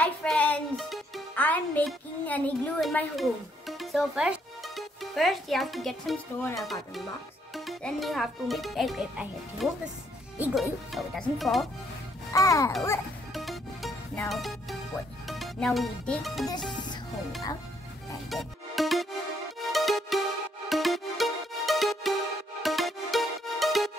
Hi friends, I'm making an igloo in my home. So first, first you have to get some snow in a cotton box. Then you have to make, wait, wait, I have to hold this igloo so it doesn't fall. Ah. Now, wait. Now we dig this hole out and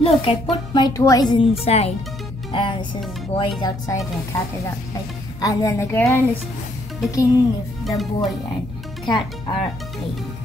Look, I put my toys inside. And this is boy is outside and cat is outside. And then the girl is looking if the boy and cat are playing.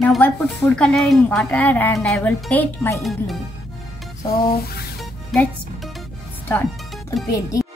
Now I put food color in water and I will paint my igloo. So let's start the painting.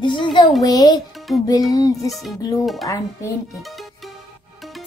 This is the way to build this igloo and paint it.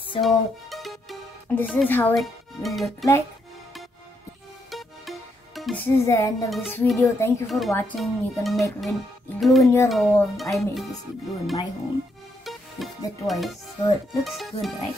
So this is how it will look like. This is the end of this video. Thank you for watching. You can make an igloo in your home. I made this igloo in my home with the toys. So it looks good, right?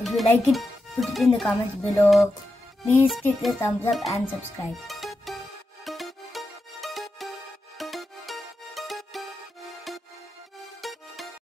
If you like it, put it in the comments below. Please click the thumbs up and subscribe.